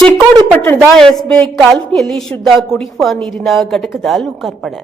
ಚಿಕ್ಕೋಡಿ ಪಟ್ಟಣದ ಎಸ್ಬಿಐ ಕಾಲೋನಿಯಲ್ಲಿ ಶುದ್ಧ ಕುಡಿಯುವ ನೀರಿನ ಘಟಕದ ಲೋಕಾರ್ಪಣೆ.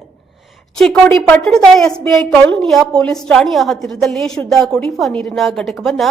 ಚಿಕ್ಕೋಡಿ ಪಟ್ಟಣದ ಎಸ್ಬಿಐ ಕಾಲೋನಿಯ ಪೊಲೀಸ್ ಠಾಣೆಯ ಹತ್ತಿರದಲ್ಲಿ ಶುದ್ಧ ಕುಡಿಯುವ ನೀರಿನ ಘಟಕವನ್ನ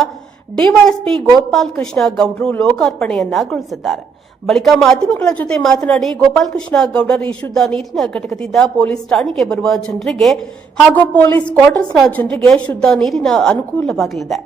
ಡಿವೈಎಸ್ಪಿ ಗೋಪಾಲ್ ಕೃಷ್ಣ ಗೌಡರು ಲೋಕಾರ್ಪಣೆಯನ್ನಗೊಳಿಸಿದ್ದಾರೆ. ಬಳಿಕ ಮಾಧ್ಯಮಗಳ ಜೊತೆ ಮಾತನಾಡಿ ಗೋಪಾಲ್ ಕೃಷ್ಣ ಗೌಡರ್ ಈ ಶುದ್ಧ ನೀರಿನ ಘಟಕದಿಂದ ಪೊಲೀಸ್ ಠಾಣೆಗೆ ಬರುವ ಜನರಿಗೆ ಹಾಗೂ ಪೊಲೀಸ್ ಕ್ವಾರ್ಟರ್ಸ್ನ ಜನರಿಗೆ ಶುದ್ಧ ನೀರಿನ ಅನುಕೂಲವಾಗಲಿದೆ.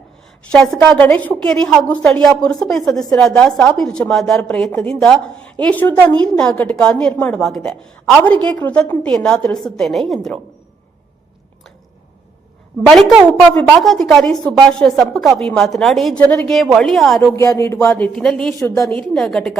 ಶಾಸಕ ಗಣೇಶ್ ಹುಕ್ಕೇರಿ ಹಾಗೂ ಸ್ಥಳೀಯ ಪುರಸಭೆ ಸದಸ್ಯರಾದ ಸಾಬೀರ್ ಜಮಾದಾರ್ ಪ್ರಯತ್ನದಿಂದ ಈ ಶುದ್ಧ ನೀರಿನ ಘಟಕ ನಿರ್ಮಾಣವಾಗಿದೆ. ಅವರಿಗೆ ಕೃತಜ್ಞತೆಯನ್ನ ತಿಳಿಸುತ್ತೇನೆ ಎಂದರು. ಬಳಿಕ ಉಪ ವಿಭಾಗಾಧಿಕಾರಿ ಸುಭಾಷ್ ಸಂಪಕಾವಿ ಮಾತನಾಡಿ, ಜನರಿಗೆ ಒಳ್ಳೆಯ ಆರೋಗ್ಯ ನೀಡುವ ನಿಟ್ಟಿನಲ್ಲಿ ಶುದ್ಧ ನೀರಿನ ಘಟಕ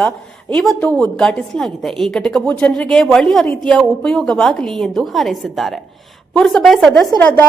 ಇವತ್ತು ಉದ್ಘಾಟಿಸಲಾಗಿದೆ. ಈ ಘಟಕವು ಜನರಿಗೆ ಒಳ್ಳೆಯ ರೀತಿಯ ಉಪಯೋಗವಾಗಲಿ ಎಂದು ಹಾರೈಸಿದ್ದಾರೆ. ಪುರಸಭೆ ಸದಸ್ಯರಾದ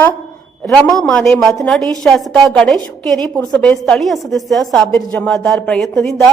ರಮಾ ಮಾನೆ ಮಾತನಾಡಿ ಶಾಸಕ ಗಣೇಶ್ ಹುಕ್ಕೇರಿ ಪುರಸಭೆ ಸ್ಥಳೀಯ ಸದಸ್ಯ ಸಾಬಿರ್ ಜಮಾದಾರ್ ಪ್ರಯತ್ನದಿಂದ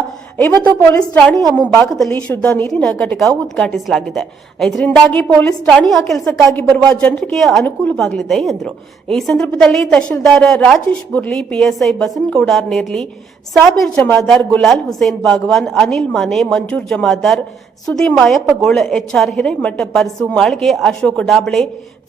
ಇವತ್ತು ಪೊಲೀಸ್ ಠಾಣೆಯ ಮುಂಭಾಗದಲ್ಲಿ ಶುದ್ಧ ನೀರಿನ ಘಟಕ ಉದ್ಘಾಟಿಸಲಾಗಿದೆ. ಇದರಿಂದಾಗಿ ಪೊಲೀಸ್ ಠಾಣೆಯ ಕೆಲಸಕ್ಕಾಗಿ ಬರುವ ಜನರಿಗೆ ಅನುಕೂಲವಾಗಲಿದೆ ಎಂದರು. ಈ ಸಂದರ್ಭದಲ್ಲಿ ತಹಶೀಲ್ದಾರ್ ರಾಜೇಶ್ ಬುರ್ಲಿ, ಪಿಎಸ್ಐ ಬಸನಗೌಡಾರ್ ನೇರ್ಲಿ, ಸಾಬಿರ್ ಜಮಾದಾರ್, ಗುಲಾಲ್ ಹುಸೇನ್ ಭಾಗವಾನ್ ಅನಿಲ್ ಮಾನೆ, ಮಂಜೂರ್ ಜಮಾದಾರ್ ಸುದಿ ಮಾಯಪ್ಪಗೋಳ್ ಎಚ್ಆರ್ ಹಿರೇಮಠ, ಪರಸು ಮಾಳ್ಗೆ, ಅಶೋಕ್ ಡಾಬಳೆ,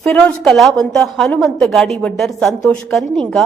ಫಿರೋಜ್ ಕಲಾವಂತ, ಹನುಮಂತ ಗಾಡಿವಡ್ಡರ್ ಸಂತೋಷ್ ಕರಿನಿಂಗ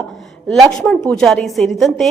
ಲಕ್ಷ್ಮಣ್ ಪೂಜಾರಿ ಸೇರಿದಂತೆ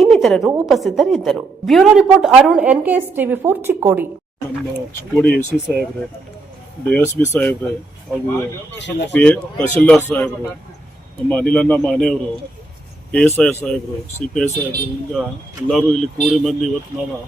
ಇನ್ನಿತರರು ಉಪಸ್ಥಿತರಿದ್ದರು. Bureau report Arun NKS TV four Chikkodi. ನಮ್ಮ ಚಿಕ್ಕೋಡಿ ಎ ಸಿ ಸಾಹೇಬ್ರೆ ಡಿ ಎಸ್ ಬಿ ಸಾಹೇಬ್ರೆ ಹಾಗೂ ಪಿ ತಹಶೀಲ್ದಾರ್ ಸಾಹೇಬರು ನಮ್ಮ ಅನಿಲಣ್ಣ ಮಾನೆಯವರು ಕೆ ಎಸ್ ಐ ಸಾಹೇಬರು ಸಿ ಪಿ ಐ ಸಾಹೇಬರು ಹಿಂಗ ಎಲ್ಲರೂ ಇಲ್ಲಿ ಕೂಡಿ ಬಂದು ಇವತ್ತು ನಾವು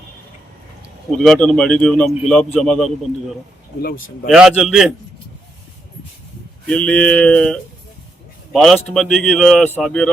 ಉದ್ಘಾಟನೆ ಮಾಡಿದ್ದೀವಿ ನಮ್ಮ ಗುಲಾಬ್ ಜಮಾದಾರು ಬಂದಿದ್ದಾರೆ. ಯಾ ಜಲ್ದಿ? ಇಲ್ಲಿ ಬಹಳಷ್ಟು ಮಂದಿಗೆ ಇದು ಸಾವಿರ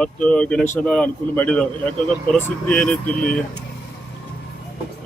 ಮತ್ತು ಗಣೇಶನ ಅನುಕೂಲ ಮಾಡಿದ್ದಾರೆ. ಯಾಕಂದ್ರೆ ಪರಿಸ್ಥಿತಿ ಏನೈತಿ ಇಲ್ಲಿ?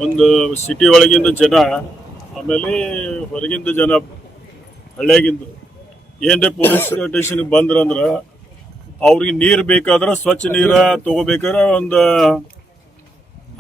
ಒಂದು ಸಿಟಿ ಒಳಗಿಂದ ಜನ, ಆಮೇಲೆ ಹೊರಗಿಂದ ಜನ ಹಳ್ಳ್ಯಾಗಿಂದು. ಏನರೇ ಪೊಲೀಸ್ ಸ್ಟೇಷನ್ಗೆ ಬಂದ್ರಂದ್ರೆ ಅವ್ರಿಗೆ ನೀರು ಬೇಕಾದ್ರೆ ಸ್ವಚ್ಛ ನೀರ ತಗೋಬೇಕಾದ್ರೆ ಒಂದು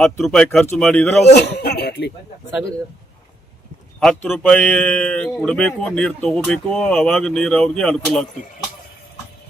ಹತ್ತು ರೂಪಾಯಿ ಖರ್ಚು ಮಾಡಿದ್ರೆ ಅವ್ರು ಹತ್ತು ರೂಪಾಯಿ ಕೊಡಬೇಕು, ನೀರು ತಗೋಬೇಕು, ಅವಾಗ ನೀರು ಅವ್ರಿಗೆ ಅನುಕೂಲ ಆಗ್ತೈತಿ.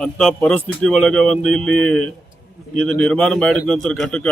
ಅಂತ ಪರಿಸ್ಥಿತಿ ಒಳಗೆ ಒಂದು ಇಲ್ಲಿ ಇದು ನಿರ್ಮಾಣ ಮಾಡಿದ ನಂತರ ಘಟಕ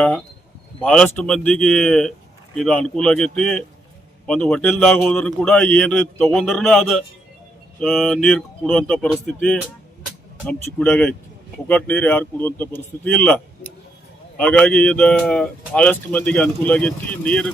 ಭಾಳಷ್ಟು ಮಂದಿಗೆ ಇದು ಅನುಕೂಲ ಆಗೈತಿ. ಒಂದು ಹೋಟೆಲ್ದಾಗ ಹೋದ್ರೂ ಕೂಡ ಏನು ತಗೊಂಡ್ರೂ ಅದು ನೀರು ಕೊಡುವಂಥ ಪರಿಸ್ಥಿತಿ ನಮ್ಮ ಚಿಕ್ಕುಡಿಯಾಗ ಐತಿ. ಪುಕಟ್ ನೀರು ಯಾರು ಕೊಡುವಂಥ ಪರಿಸ್ಥಿತಿ ಇಲ್ಲ. ಹಾಗಾಗಿ ಇದು ಭಾಳಷ್ಟು ಮಂದಿಗೆ ಅನುಕೂಲ ಆಗೈತಿ. ನೀರು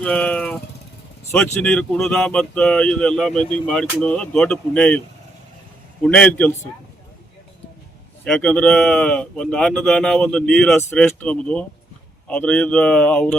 ಸ್ವಚ್ಛ ನೀರು ಕೊಡೋದ ಮತ್ತು ಇದೆಲ್ಲ ಮಂದಿಗೆ ಮಾಡಿಕೊಡೋದ ದೊಡ್ಡ ಪುಣ್ಯ ಇದು. ಪುಣ್ಯ ಇದು ಕೆಲಸ ಯಾಕಂದ್ರೆ ಒಂದು ಅನ್ನದಾನ, ಒಂದು ನೀರ ಶ್ರೇಷ್ಠ ನಮ್ಮದು ಆದ್ರೆ ಇದು ಅವರ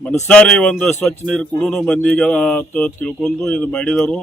ಮನಸಾರಿ ಒಂದು ಸ್ವಚ್ಛ ನೀರು ಕುಡೋನು ಮಂದಿಗೆ ತಿಳ್ಕೊಂಡು ಇದು ಮಾಡಿದರು.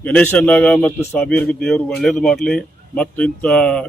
ಗಣೇಶನಾಗ ಮತ್ತು ಸಾಬೀರ್ಗೆ ದೇವರು ಒಳ್ಳೇದು ಮಾಡಲಿ. ಮತ್ತು ಇಂಥ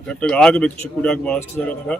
ಘಟ್ಟಗೆ ಆಗಬೇಕು ಚಿಕ್ಕುಡಿಯಾಗ ಭಾಳಷ್ಟು ಜಾಗದಾಗ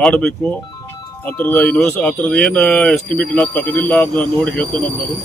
ಮಾಡಬೇಕು ಆ ಥರದ ಇನ್ವೆಸ್ ಆ ಥರದ ಏನು ಎಸ್ಟಿಮೇಟ್ ನಾವು ತಗದಿಲ್ಲ ಅದನ್ನ ನೋಡಿ ಹೇಳ್ತೇನೆ ಅಂದರು.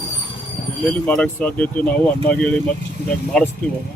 ಎಲ್ಲೆಲ್ಲಿ ಮಾಡೋಕ್ಕೆ ಸಾಧ್ಯತೆ ನಾವು ಅನ್ನಾಗಿ ಹೇಳಿ ಮತ್ತು ಮಾಡಿಸ್ತೀವಿ ಅವಾಗ.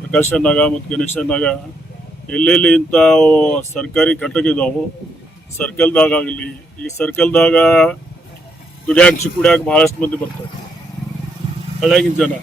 ಪ್ರಕಾಶನಾಗ ಮತ್ತು ಗಣೇಶನಾಗ ಎಲ್ಲೆಲ್ಲಿ ಇಂಥವು ಸರ್ಕಾರಿ ಘಟಕ ಇದಾವು ಸರ್ಕಲ್ದಾಗ ಆಗಲಿ, ಈ ಸರ್ಕಲ್ದಾಗ ದುಡಿಯಾಕ ಚಿಕ್ಕುಡ್ಯಾಕ ಭಾಳಷ್ಟು ಮಂದಿ ಬರ್ತಾರೆ. ಹಳ್ಳಿಯಾಗಿನ ಜನ.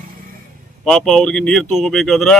ಪಾಪ ಅವ್ರಿಗೆ ನೀರು ತಗೋಬೇಕಾದ್ರೆ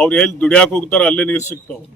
ಅವ್ರು ಎಲ್ಲಿ ದುಡಿಯಾಕ ಹೋಗ್ತಾರೆ ಅಲ್ಲೇ ನೀರು ಸಿಗ್ತಾವೆ.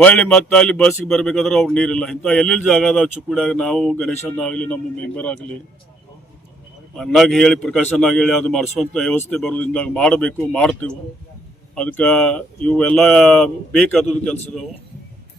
ಹೊಳ್ಳಿ ಮತ್ತೆ ಅಲ್ಲಿ ಬಸ್ಸಿಗೆ ಬರಬೇಕಾದ್ರೆ ಅವ್ರು ನೀರಿಲ್ಲ ಇಂಥ ಎಲ್ಲೆಲ್ಲಿ ಜಾಗ ಅದಾವ ಚಿಕ್ಕುಡ್ಯಾಗ? ನಾವು ಗಣೇಶನಾಗಲಿ ನಮ್ಮ ಮೆಂಬರ್ ಆಗಲಿ. ಅನ್ನಾಗ ಹೇಳಿ ಪ್ರಕಾಶನಾಗಿ ಹೇಳಿ, ಅದು ಮಾಡಿಸುವಂಥ ವ್ಯವಸ್ಥೆ ಬರೋದ್ರಿಂದಾಗ ಮಾಡಬೇಕು, ಮಾಡ್ತೀವಿ. ಅದಕ್ಕೆ ಇವೆಲ್ಲ ಬೇಕಾದದ್ದು ಕೆಲಸ ಇದಾವೆ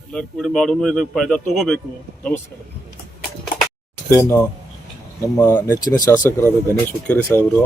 ಎಲ್ಲರೂ ಕೂಡಿ ಮಾಡೋನು ಇದಕ್ಕೆ ಫಾಯ್ದಾ ತಗೋಬೇಕು. ನಮಸ್ಕಾರ. ಏನು ನಮ್ಮ ನೆಚ್ಚಿನ ಶಾಸಕರಾದ ಗಣೇಶ್ ಹುಕ್ಕೇರಿ ಸಾಹೇಬರು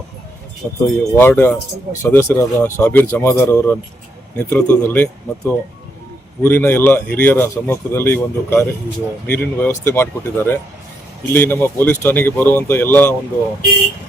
ಮತ್ತು ಈ ವಾರ್ಡ್ ಸದಸ್ಯರಾದ ಶಾಬೀರ್ ಜಮಾದಾರ್ ಅವರ ನೇತೃತ್ವದಲ್ಲಿ ಮತ್ತು ಊರಿನ ಎಲ್ಲ ಹಿರಿಯರ ಸಮ್ಮುಖದಲ್ಲಿ ಒಂದು ಕಾರ್ಯ ಇದು ನೀರಿನ ವ್ಯವಸ್ಥೆ ಮಾಡಿಕೊಟ್ಟಿದ್ದಾರೆ. ಇಲ್ಲಿ ನಮ್ಮ ಪೊಲೀಸ್ ಠಾಣೆಗೆ ಬರುವಂಥ ಎಲ್ಲ ಒಂದು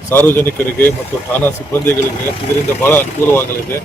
ಸಾರ್ವಜನಿಕರಿಗೆ ಮತ್ತು ಠಾಣಾ ಸಿಬ್ಬಂದಿಗಳಿಗೆ ಇದರಿಂದ ಬಹಳ ಅನುಕೂಲವಾಗಲಿದೆ.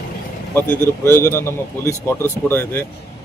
ಮತ್ತು ಇದರ ಪ್ರಯೋಜನ ನಮ್ಮ ಪೊಲೀಸ್ ಕ್ವಾರ್ಟರ್ಸ್ ಕೂಡ ಇದೆ.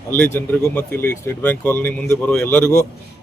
ಅಲ್ಲಿ ಜನರಿಗೂ ಮತ್ತು ಇಲ್ಲಿ ಸ್ಟೇಟ್ ಬ್ಯಾಂಕ್ ಕಾಲೋನಿ ಮುಂದೆ ಬರುವ ಎಲ್ಲರಿಗೂ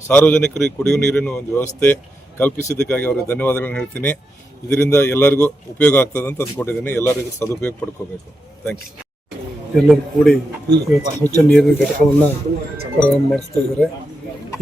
ಸಾರ್ವಜನಿಕರಿಗೆ ಕುಡಿಯುವ ನೀರಿನ ಒಂದು ವ್ಯವಸ್ಥೆ ಕಲ್ಪಿಸಿದ್ದಕ್ಕಾಗಿ ಅವರಿಗೆ ಧನ್ಯವಾದಗಳನ್ನು ಹೇಳ್ತೀನಿ. ಇದರಿಂದ ಎಲ್ಲರಿಗೂ ಉಪಯೋಗ ಆಗ್ತದೆ ಅಂತ ಅಂದ್ಕೊಂಡಿದ್ದೀನಿ. ಎಲ್ಲರಿಗೂ ಸದುಪಯೋಗ ಪಡ್ಕೋಬೇಕು. ಥ್ಯಾಂಕ್ ಯು ಎಲ್ಲರೂ ಕೂಡಿ ಸ್ವಚ್ಛ ನೀರಿನ ಘಟಕವನ್ನು ಪ್ರಾರಂಭ ಮಾಡಿಸ್ತಾ ಇದ್ದಾರೆ.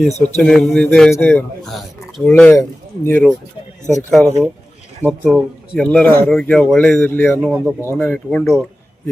ಈ ಸ್ವಚ್ಛ ನೀರಿನ ಇದೆ ಇದೆ. ಒಳ್ಳೆ ನೀರು ಸರ್ಕಾರದು ಮತ್ತು ಎಲ್ಲರ ಆರೋಗ್ಯ ಒಳ್ಳೆಯದಿರಲಿ ಅನ್ನೋ ಒಂದು ಭಾವನೆ ಇಟ್ಕೊಂಡು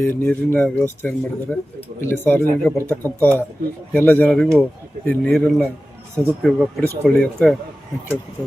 ಈ ನೀರಿನ ವ್ಯವಸ್ಥೆಯನ್ನು ಮಾಡಿದ್ದಾರೆ? ಇಲ್ಲಿ ಸಾರ್ವಜನಿಕ ಬರ್ತಕ್ಕಂಥ ಎಲ್ಲ ಜನರಿಗೂ ಈ ನೀರನ್ನು ಸದುಪಯೋಗ ಪಡಿಸ್ಕೊಳ್ಳಿ ಅಂತ ಕೇಳ್ಕೊತಾ